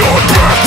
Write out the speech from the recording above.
Your breath.